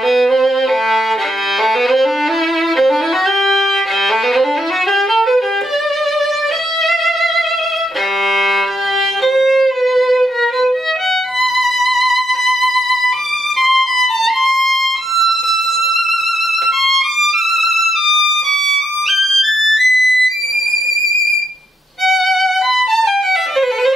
Bye.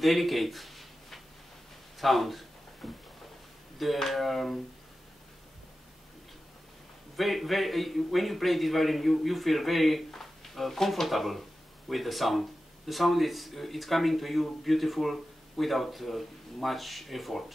Delicate sound. The um, very, very, when you play this violin, you, you feel very uh, comfortable with the sound. The sound is uh, it's coming to you beautiful without uh, much effort.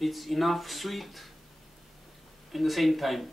It's enough sweet, in the same time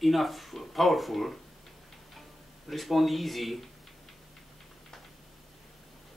enough powerful, respond easy.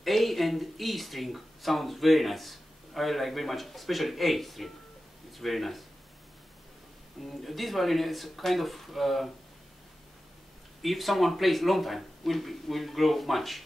A and E string sounds very nice. I like very much, especially A string. It's very nice. Mm, this violin is kind of, uh, if someone plays long time, will be, will grow much.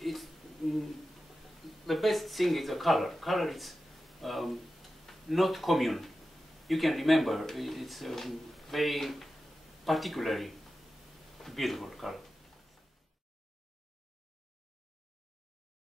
It's mm, the best thing is the color. Color is um, not common. You can remember it's um, very particularly beautiful color.